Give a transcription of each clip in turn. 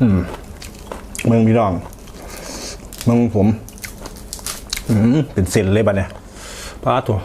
อืมเมืองพี่น้องเมืองผม อืมเป็นเส้นเลยบ้านเนี่ยป้าตัว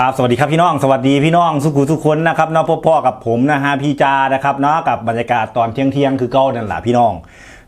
ครับสวัสดีครับพี่น้องสวัสดีพี่น้องสุขุทุกคนนะครับเนาะพ่อๆกับผมนะฮะพี่จานะครับเนาะกับบรรยากาศตอนเที่ยงเที่ยงคือเก้านั่นแหละพี่น้อง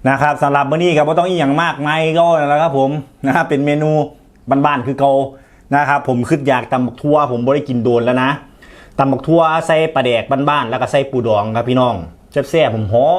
นะครับสำหรับมื้อนี้ครับไม่ต้องอีกอย่งมากไม่ก็แล้วครับผมนะครับเป็นเมนูบ้านๆคือเกานะครับผมขึ้นอยากตำบักทั่ว ผมบ่ได้กินโดนแล้วนะตำบักทั่วใส่ปลาแดกบ้านๆแล้วก็ใส่ปูดองครับพี่น้องแซ่บๆผมหอ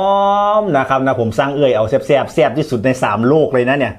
มนะครับนะผมสร้างเอื้อยเอาแซ่บๆแซ่บที่สุดในสามโลกเลยนะเนี่ย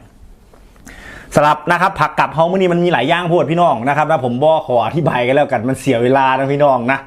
สำหรับนะครับผักกับเฮามื่อนี้มันมีหลายอย่างโพดพี่น้องนะครับนะผมบอกขออธิบายกันแล้วกันมันเสียเวลานะพี่น้องนะ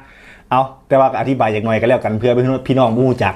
เอาแต่ว่าอธิบายอย่างหน่อยก็แล้วกันเพื่อพี่น้องผู้จัก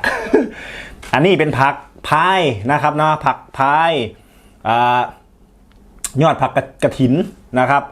อันนี้เป็นผักพายนะครับนะผักพายอ่ยอดผักกระถินนะครับ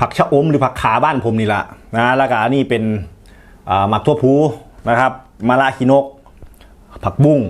ผักชะอมหรือผักขาบ้านผมนี่แหละนะแล้วก็อันนี้เป็นหมักทั่วพูนะครับมะระขีนก ผักบุ้ง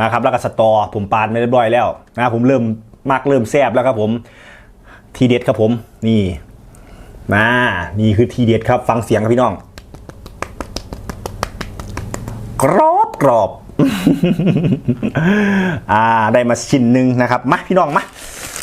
นะครับ แล้วก็สตอผมปาดไม่เรียบร้อยแล้วนะผมเริ่ม มากเริ่มแซบแล้วครับผม ทีเด็ดครับผม นี่นะนี่คือทีเด็ดครับ ฟังเสียงครับพี่น้อง กรอบกรอบอ่าได้มาชิ้นหนึ่งนะครับมาพี่น้องมา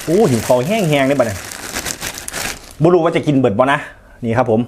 โอ้หิวคอแห้งๆเลยบัดเนี่ยบุรู้ว่าจะกินเบิดบ่นะนี่ครับผม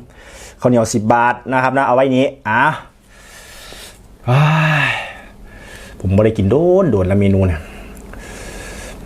ข้าวเหนียวสิบบาทนะครับนะเอาไว้นี้อะอ้าผมไม่ได้กินโดนโดนละเมนูเนี่ย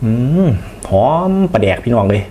อืมหอมประแดกพี่น้องเลย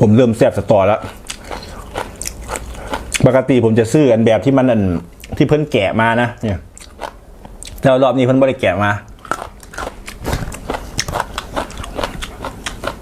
ผมเริ่มแซ่บสตอแล้ว ปกติผมจะซื้ออันแบบที่มันอันที่เพิ่นแกะมานะ เนี่ย แต่รอบนี้เพิ่นไม่ได้แกะมา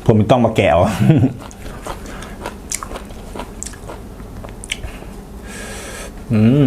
ผมต้องมาแกะเอาอืม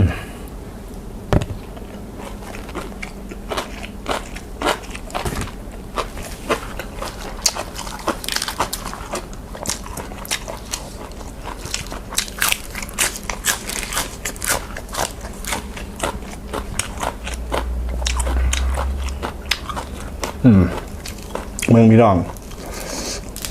เมืองพี่น้อง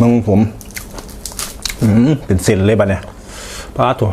มึงผม อืมเป็นเส้นเลยบ้านเนี่ยป้าตัว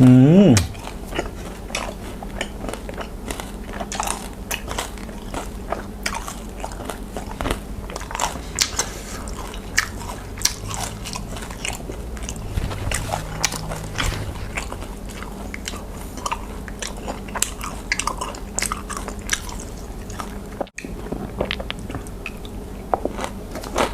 อืม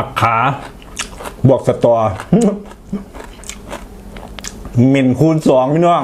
ผักขา บวกสตอเหม็นคูณสองพี่น้อง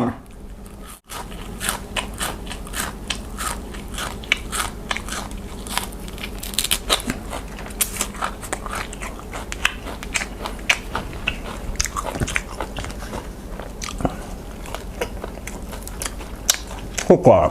ก็กรอบ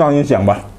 น้องยินเสียงปะ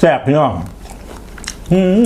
แซ่บพี่น้องอืม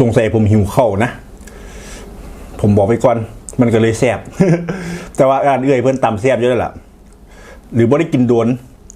สงสัยผมหิวข้าวนะ ผมบอกไปก่อน มันก็เลยแซ่บแต่ว่าอ่านเอื่อยเพื่อนตำแซ่บเยอะแล้วล่ะ หรือบ่ได้กินโดน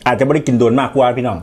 อาจจะไม่ได้กินโดนมากกว่าพี่น้อง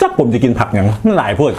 จักผมจะกินผักอย่างมันหลายพูด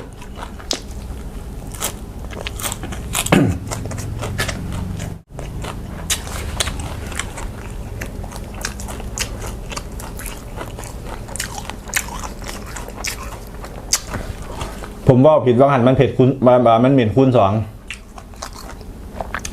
ผมว่าผิดว่าหันมันเผ็ดคูณมามามันเหม็นคูณสอง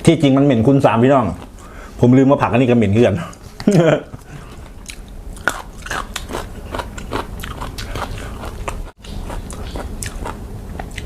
ที่จริงมันเหม็นคูณสามพี่น้อง ผมลืมว่าผักอันนี้ก็เหม็นเกือน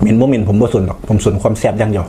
เหม็นบ่เหม็นผมบ่สนหรอกผมสนความแซ่บอย่างเดียว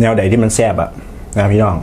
แนวใดที่มันแซ่บอะนะพี่น้อง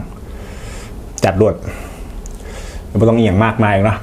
จัดรวดไม่ต้องเอียงมากมายนะ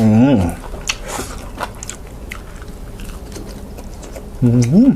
อืมอืม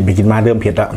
กินไปกินมาเริ่มเผ็ดอะ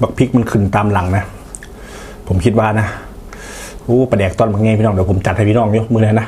บักพริกมันขึ้นตามหลังนะ ผมคิดว่านะโอ้ประแดกตอนบางไงพี่น้องเดี๋ยวผมจัดให้พี่น้องยกมือเลยนะ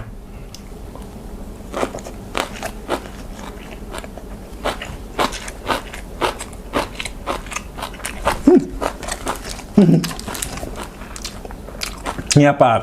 เงียปาก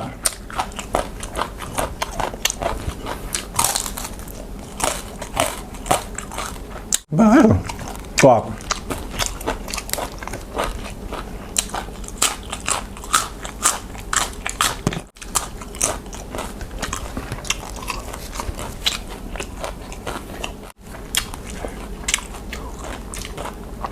กรอบ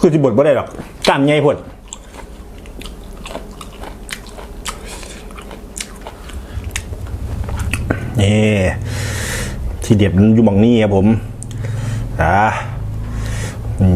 คือที่บดบ่ได้หรอกกล้ามใหญ่พดนี่ที่เด็ดอยู่บังนี่ครับผม อ่า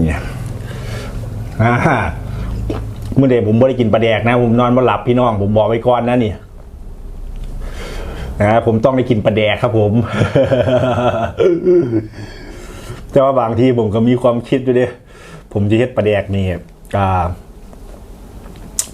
นี่อ่าเมื่อเดผมไม่ได้กินปลาแดกนะ ผมนอนมาหลับพี่น้อง ผมบอกไว้ก่อนนะนี่นะผมต้องได้กินปลาแดกครับ ผม แต่ว่าบางทีผมก็มีความคิดอยู่เด้ผมจะเฮ็ดปลาแดกนี่อ่า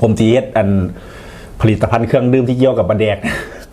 ผมจะเฮ็ดอันผลิตภัณฑ์เครื่องดื่มที่เกี่ยวกับปลาแดก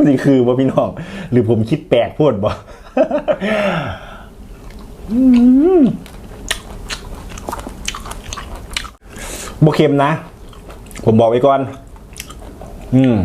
นี่คือว่าพี่น้อง หรือผมคิดแปลกพูดบ่ บเค็มนะ ผมบอกไว้ก่อน อืม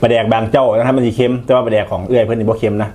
ปลาแดกบางเจ้านะครับมันสีเค็ม แต่ว่าปลาแดกของเอื้อยเพื่อนนี่บเค็มนะ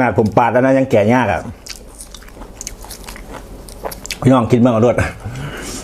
นาดผมปาดแล้วนะยังแก่ยากอะพี่น้องคิดเมื่อกันด้วย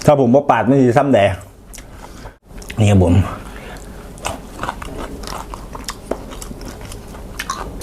ถ้าผมว่าปาดไม่ดีซ้ำแดนี่ครับผม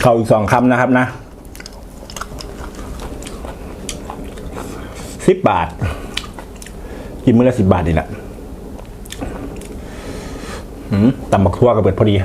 เข้าอีกสองคำนะครับนะสิบบาท กินมื้อละสิบบาทนี่แหละอืมตำบักทั่วกับเบิดพอดี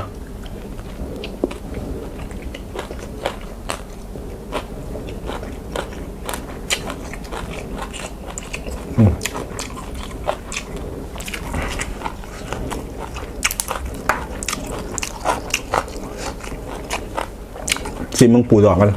ชิมมังปูดอกกัน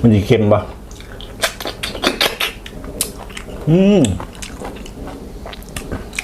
มันดีเค็มปะอืม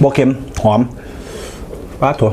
บเค็ม หอมป้าถั่ว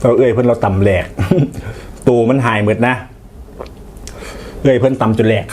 เราเอ้ยเพื่อนเราตำแหลก ตูมันหายหมดนะ เอ้ยเพื่อนตำจนแหลก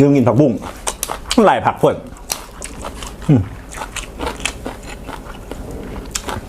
ยืมกินผักบุ้งหลายผักเพื่อน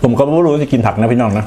ผมก็ไม่รู้จะกินผักนะพี่น้องนะ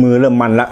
มือเริ่มมันละ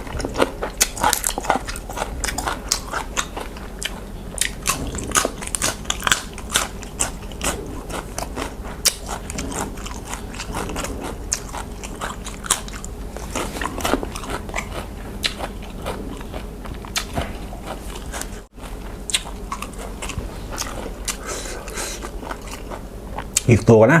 อีกตัวนะ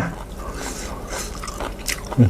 ม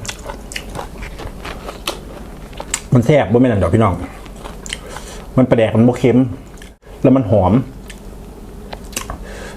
มันแซ่บบ่แม่นันดอกพี่น้อง มันประแดกมันบ่เค็ม แล้วมันหอม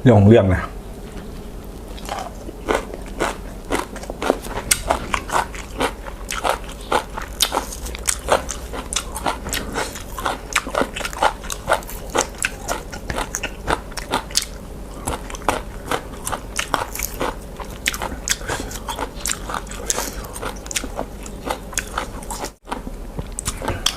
เรื่องของเรื่องนะ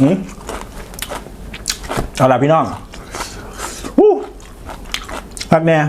อืมเอาละพี่น้องอู้ผักเนี่ย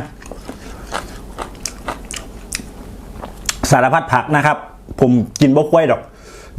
สารพัดผักนะครับ ผมกินบ่ค่อยดอก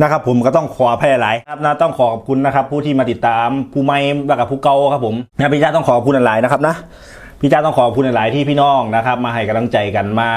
นะครับ ผมก็ต้องขออภัยหลายครับนะต้องขอขอบคุณนะครับ ผู้ที่มาติดตามผู้ไม่แลกับผู้เก่าครับผมนะพี่จ้าต้องขอขอบคุณหลายนะครับนะพี่จ้าต้องขอขอบคุณหลายที่พี่น้องนะครับ มาให้กำลังใจกันมา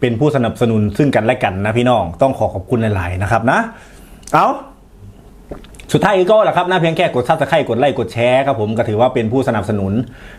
เป็นผู้สนับสนุนซึ่งกันและกันนะพี่น้องต้องขอขอบคุณหลายๆนะครับนะ เอา สุดท้ายก็แหละครับนะเพียงแค่กดซับสไครต์กดไลค์กดแชร์ครับผมก็ถือว่าเป็นผู้สนับสนุน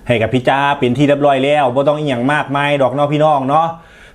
ให้กับพี่จ้าเป็นที่เรียบร้อยแล้วไม่ต้องอีกอย่างมากมายดอกเนอกพี่น้องเนาะ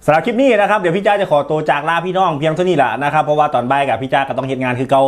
สำหรับคลิปนี้นะครับเดี๋ยวพี่จ้าจะขอตัวจากลาพี่น้องเพียงเท่านี้แหละนะครับเพราะว่าตอนบ่ายกับพี่จ้าก็ต้องเฮ็ดงานคือเก่า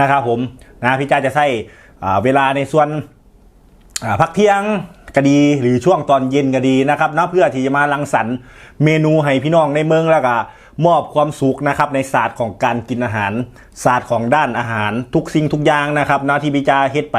นะครับผมนะพี่จ้าจะใช้อ่เวลาในส่วนพักเที่ยงก็ดีหรือช่วงตอนเย็นก็ดีนะครับนะเพื่อที่จะมารังสรรค์เมนูให้พี่น้องในเมืองแล้วก็ มอบความสุขนะครับในศาสตร์ของการกินอาหาร ศาสตร์ของด้านอาหารทุกสิ่งทุกอย่างนะครับนะที่พี่จาเฮ็ดไป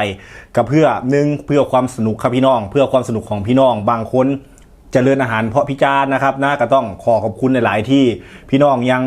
ก็เพื่อหนึ่งเพื่อความสนุกครับพี่น้อง เพื่อความสนุกของพี่น้องบางคนเจริญอาหารเพราะพิจารนะครับนะก็ต้องขอขอบคุณหลายๆที่พี่น้องยัง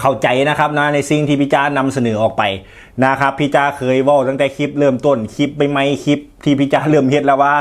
เข้าใจนะครับนะในสิ่งที่พี่จ้านำเสนอออกไปนะครับพี่จ้าเคยว่าตั้งแต่คลิปเริ่มต้นคลิปไปไม่คลิปที่พี่จ้าเริ่มเฮ็ดแล้วว่า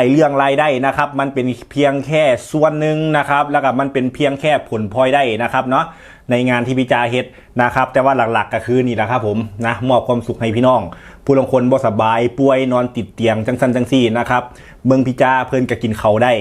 อ้เรื่องรายได้นะครับ มันเป็นเพียงแค่ส่วนหนึ่งนะครับ แล้วก็มันเป็นเพียงแค่ผลพลอยได้นะครับเนาะในงานที่พี่จ้าเฮ็ดนะครับ แต่ว่าหลักๆก็คือนี่แหละครับผมนะมอบความสุขให้พี่น้อง ผู้ลงคนบ่สบาย ป่วยนอนติดเตียงจังสันจังซี่นะครับเมืองพี่จ้าเพิ่นก็กินเขาได้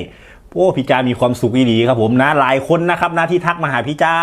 โอ้พี่จ้ามีความสุขอีหลีครับผมนะหลายคนนะครับนะที่ทักมาหาพี่จ้า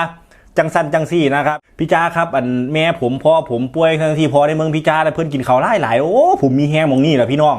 จังสันจังซี่นะครับพี่จ้าครับอันแม่ผมพ่อผมป่วยทั้งที่พอในเมืองพี่จ้าแล้วเพื่อนกินข้าวหลายหลายโอ้ผมมีแห้งมองนี่แหละพี่น้อง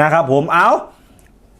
นะครับผมเอา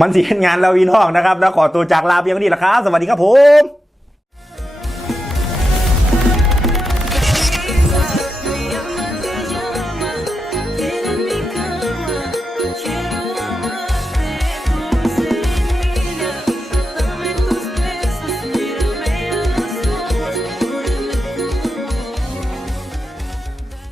มันสิเห็นงานเราอีนองนะครับแล้วขอตัวจากลาเพียงเท่นี้ละครับ สวัสดีครับผม